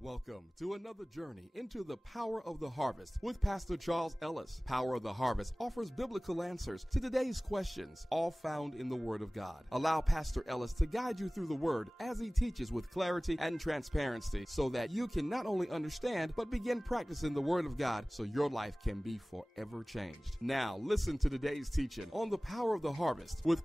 Welcome to another journey into the power of the harvest with Pastor Charles Ellis. Power of the Harvest offers biblical answers to today's questions, all found in the Word of God. Allow Pastor Ellis to guide you through the Word as he teaches with clarity and transparency so that you can not only understand but begin practicing the Word of God so your life can be forever changed. Now, listen to today's teaching on the power of the harvest with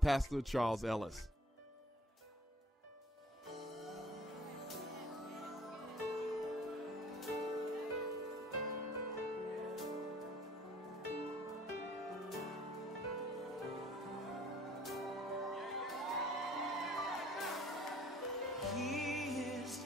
Pastor Charles Ellis.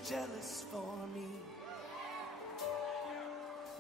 Jealous for me.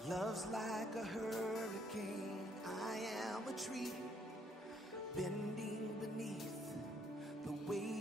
Loves like a hurricane. I am a tree bending beneath the weight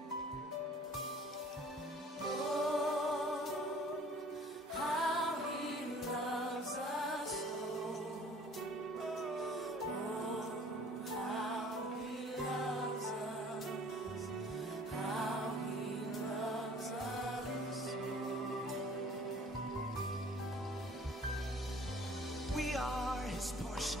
his portion,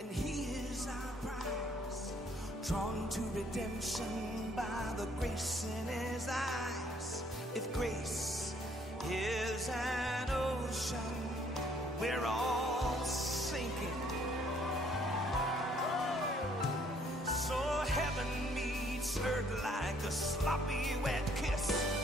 and he is our prize. Drawn to redemption by the grace in his eyes. If grace is an ocean, we're all sinking. So heaven meets earth like a sloppy wet kiss.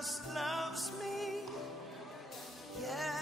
Jesus loves me. Yes,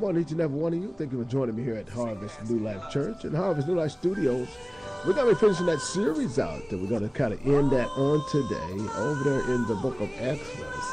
morning, each and every one of you. Thank you for joining me here at Harvest New Life Church and Harvest New Life Studios. We're going to be finishing that series out that we're going to kind of end that on today over there in the book of Exodus.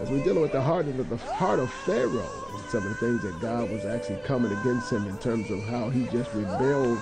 As we're dealing with the heart of the heart of Pharaoh and some of the things that God was actually coming against him in terms of how he just rebelled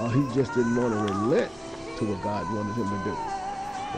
or he just didn't want to relent to what God wanted him to do.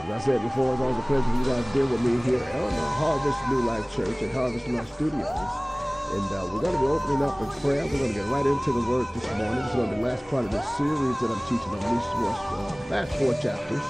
As I said before, it's always a pleasure you guys deal with me here on the Harvest New Life Church at Harvest New Life Studios. And uh, we're going to be opening up in prayer. We're going to get right into the word this morning. It's going to be the last part of the series that I'm teaching on these uh, last four chapters.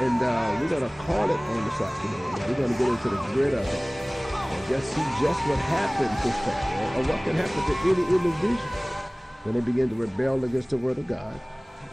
And uh, we're going to call it on this afternoon. We're going to get into the grid of it and just see just what happened to Pharaoh or what can happen to any individual when they begin to rebel against the word of God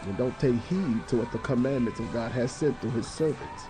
and don't take heed to what the commandments of God has sent through his servants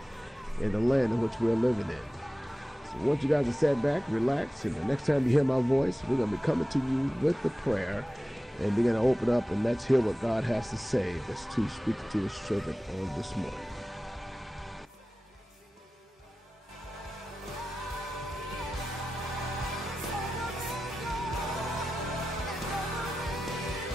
in the land in which we're living in. I want you guys to sit back, relax, and the next time you hear my voice, we're going to be coming to you with the prayer and we're going to open up and let's hear what God has to say as to speak to his servant on this morning.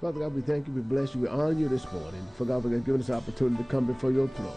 Father God, we thank you, we bless you, we honor you this morning. For God, for giving us the opportunity to come before your throne.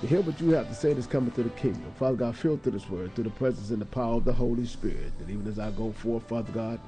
To hear what you have to say that's coming to the kingdom. Father God, filter this word through the presence and the power of the Holy Spirit. That even as I go forth, Father God,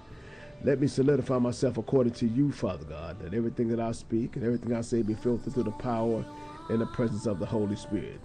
let me solidify myself according to you, Father God. That everything that I speak and everything I say be filtered through the power and the presence of the Holy Spirit.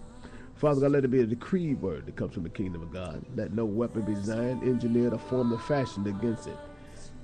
Father God, let it be a decreed word that comes from the kingdom of God. Let no weapon be designed, engineered, or formed or fashioned against it.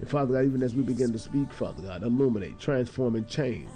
And Father God, even as we begin to speak, Father God, illuminate, transform, and change.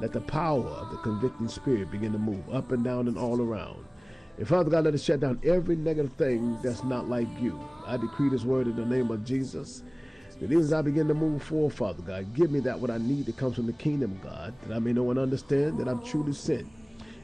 Let the power of the convicting spirit begin to move up and down and all around. And Father God, let us shut down every negative thing that's not like you. I decree this word in the name of Jesus. That even as I begin to move forward, Father God, give me that what I need that comes from the kingdom God, that I may know and understand that I'm truly sent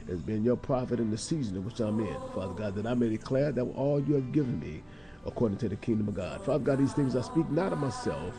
as being your prophet in the season in which I'm in, Father God, that I may declare that all you have given me according to the kingdom of God. Father God, these things I speak not of myself,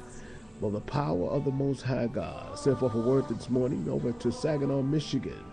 but the power of the Most High God. Sent forth a word this morning over to Saginaw, Michigan,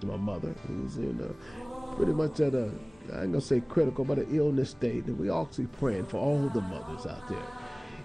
to my mother, who's in a, pretty much at a, I ain't gonna say critical, but an illness state. And we actually praying for all the mothers out there.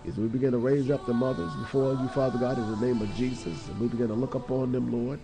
As we begin to raise up the mothers before you, Father God, in the name of Jesus, and we begin to look upon them, Lord.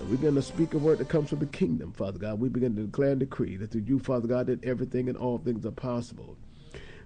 And we begin to speak a word that comes from the kingdom, Father God. We begin to declare and decree that through you, Father God, that everything and all things are possible.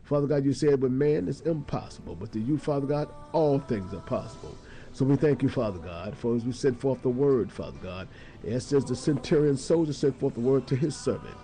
Father God, you said with man it's impossible, but to you, Father God, all things are possible. So we thank you, Father God, for as we send forth the word, Father God, as says the centurion soldier sent forth the word to his servant.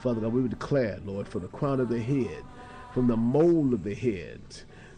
Father God, we declare, Lord, from the crown of the head, from the mole of the head,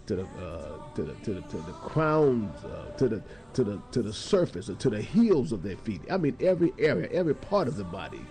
to the uh, to the to the to the crowns, uh, to the to the to the surface, or to the heels of their feet. I mean, every area, every part of the body,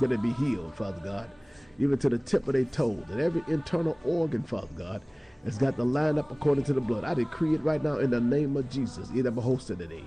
that it be healed, Father God even to the tip of their toe, that every internal organ, Father God, has got to line up according to the blood. I decree it right now in the name of Jesus. either a host of the.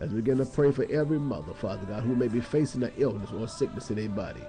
As we begin to pray for every mother, Father God, who may be facing an illness or sickness in their body.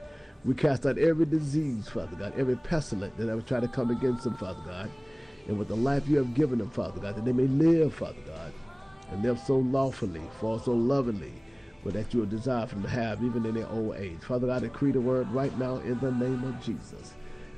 We cast out every disease, Father God, every pestilence that ever try to come against them, Father God. And with the life you have given them, Father God, that they may live, Father God, and live so lawfully, fall so lovingly, but that you will desire for them to have even in their old age. Father God, I decree the word right now in the name of Jesus.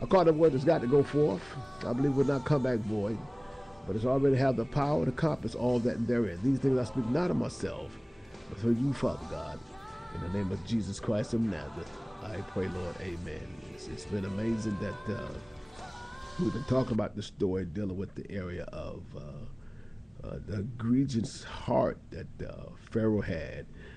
I call the word that's got to go forth. I believe will not come back void, but it's already have the power to compass all that there is. These things I speak not of myself, but for you, Father God. In the name of Jesus Christ of Nazareth, I pray, Lord, amen. it's, it's been amazing that uh, we've been talking about the story dealing with the area of uh, uh, the egregious heart that uh, Pharaoh had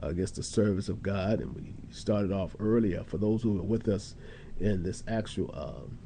against the service of God. And we started off earlier. For those who are with us in this actual um,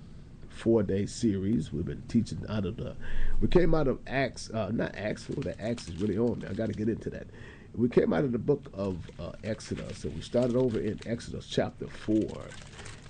four day series, we've been teaching out of the. We came out of Acts, uh, not Acts, well, the Acts is really on. I got to get into that. We came out of the book of uh, Exodus, and we started over in Exodus chapter 4,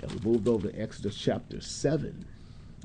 and we moved over to Exodus chapter 7,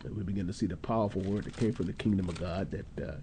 and we begin to see the powerful word that came from the kingdom of God that uh,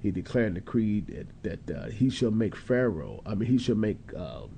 he declared and decreed that, that uh, he shall make Pharaoh, I mean, he shall make um,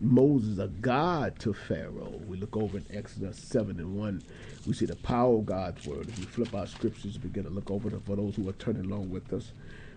Moses a God to Pharaoh. We look over in Exodus 7 and 1. We see the power of God's word. As we flip our scriptures, begin to look over them for those who are turning along with us.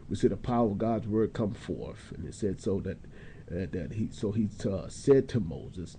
We see the power of God's word come forth. And it said so that uh, that he so he uh, said to Moses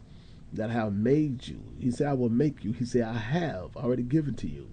that I have made you. He said, I will make you. He said, I have already given to you.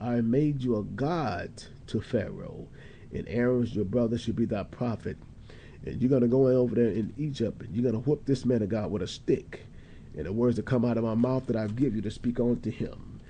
I made you a god to Pharaoh, and Aaron's your brother should be thy prophet. And you're gonna go in over there in Egypt, and you're gonna whip this man of God with a stick. And the words that come out of my mouth that I give you to speak on to him.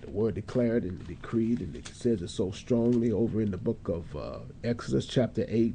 The word declared and decreed, and it says it so strongly over in the book of uh, Exodus, chapter 8.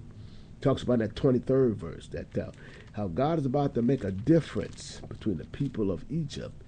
Talks about that 23rd verse, that uh, how God is about to make a difference between the people of Egypt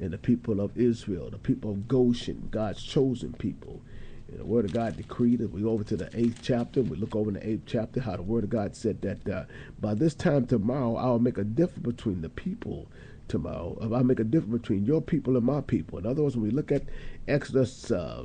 and the people of Israel, the people of Goshen, God's chosen people. The Word of God decreed it. We go over to the eighth chapter. We look over in the eighth chapter how the Word of God said that uh, by this time tomorrow I'll make a difference between the people tomorrow. I'll make a difference between your people and my people. In other words, when we look at Exodus, uh,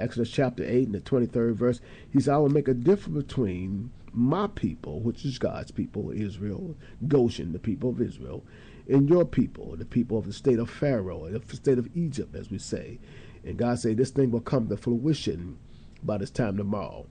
Exodus chapter eight and the twenty third verse, he said, "I will make a difference between my people, which is God's people, Israel, Goshen, the people of Israel, and your people, the people of the state of Pharaoh, the state of Egypt, as we say." And God said, "This thing will come to fruition by this time tomorrow."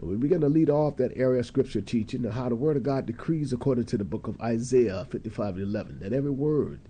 And we begin to lead off that area of scripture teaching and how the word of God decrees according to the book of Isaiah 55 and 11 that every word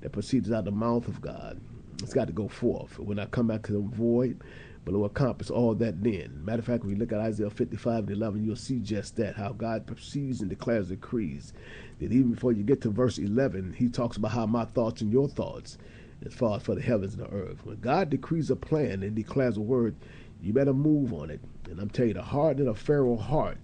that proceeds out of the mouth of God, it's got to go forth. It will not come back to the void, but it will accomplish all that then. Matter of fact, when you look at Isaiah 55 and 11, you'll see just that, how God perceives and declares decrees. That even before you get to verse 11, he talks about how my thoughts and your thoughts as far as for the heavens and the earth. When God decrees a plan and declares a word, you better move on it. And I'm telling you, the hardening of Pharaoh's heart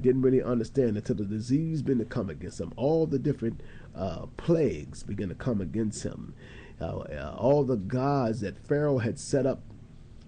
didn't really understand until the disease began to come against him. All the different uh, plagues began to come against him. Uh, uh, all the gods that Pharaoh had set up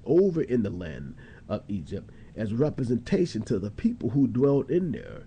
over in the land of Egypt as representation to the people who dwelt in there.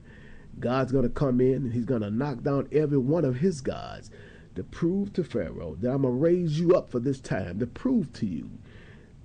God's going to come in and he's going to knock down every one of his gods to prove to Pharaoh that I'm going to raise you up for this time, to prove to you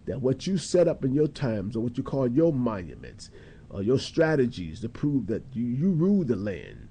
that what you set up in your times or what you call your monuments or your strategies to prove that you, you rule the land.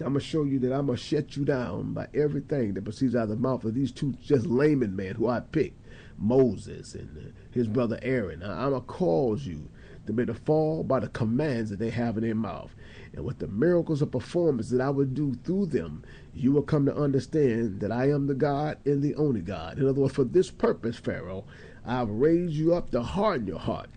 I'm gonna show you that I'm gonna shut you down by everything that proceeds out of the mouth of these two just layman men who I picked, Moses and his brother Aaron. I'm gonna cause you to be to fall by the commands that they have in their mouth. And with the miracles of performance that I would do through them, you will come to understand that I am the God and the only God. In other words, for this purpose, Pharaoh, I've raised you up to harden your heart.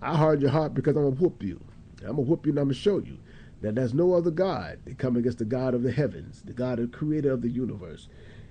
I harden your heart because I'm going to whoop you. I'm going to whoop you and I'm going to show you that there's no other God that come against the God of the heavens, the God, the creator of the universe.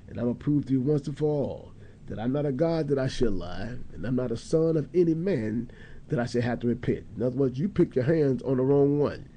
And I'm going to prove to you once and for all that I'm not a God that I should lie, and I'm not a son of any man that I should have to repent. In other words, you pick your hands on the wrong one.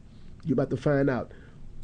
You're about to find out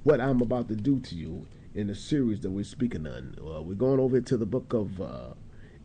what I'm about to do to you in the series that we're speaking on. Uh, we're going over to the book of uh,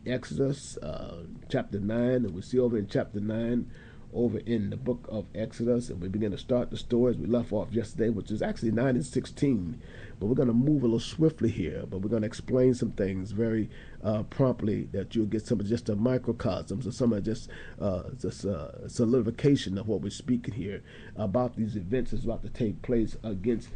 Exodus, uh, chapter 9, and we see over in chapter 9, over in the book of Exodus, and we begin to start the story as we left off yesterday, which is actually 9 and 16. But we're going to move a little swiftly here, but we're going to explain some things very uh, promptly that you'll get some of just a microcosms or some of just uh, just uh, solidification of what we're speaking here about these events that's about to take place against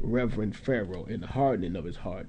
Reverend Pharaoh and the hardening of his heart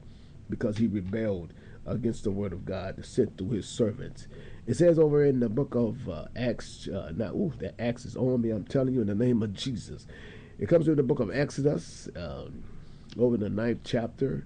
because he rebelled against the word of God sent through his servants. It says over in the book of uh, Acts, uh, now, ooh, that Acts is on me, I'm telling you, in the name of Jesus. It comes in the book of Exodus, um, over in the ninth chapter,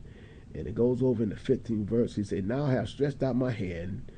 and it goes over in the 15th verse. He said, Now I have stretched out my hand,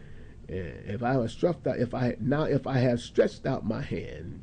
and if I have stretched out, if I now if I have stretched out my hand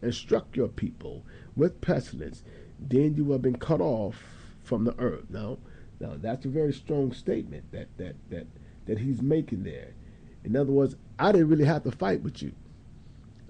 and struck your people with pestilence, then you have been cut off from the earth. Now, now that's a very strong statement that that that that he's making there. In other words, I didn't really have to fight with you.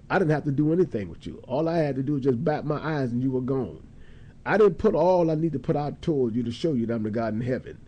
I didn't have to do anything with you. All I had to do was just bat my eyes and you were gone. I didn't put all I need to put out towards you to show you that I'm the God in heaven.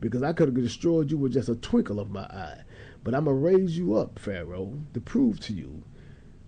Because I could have destroyed you with just a twinkle of my eye. But I'm going to raise you up, Pharaoh, to prove to you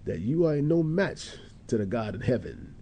that you are no match to the God in heaven.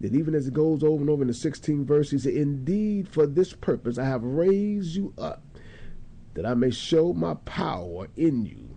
That even as it goes over and over in the 16th verse, he said, Indeed, for this purpose I have raised you up, that I may show my power in you,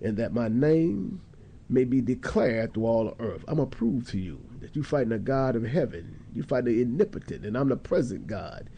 and that my name may be declared through all the earth. I'm going to prove to you that you're fighting a God of heaven. You fight the omnipotent, and I'm the present God.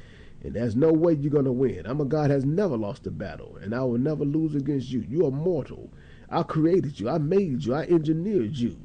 And there's no way you're going to win. I'm a God has never lost a battle, and I will never lose against you. You are mortal. I created you. I made you. I engineered you.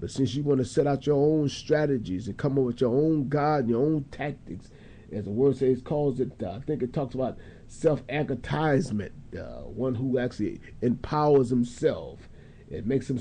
But since you want to set out your own strategies and come up with your own God and your own tactics, as the word says, calls it, uh, I think it talks about self-advertisement, uh, one who actually empowers himself It makes him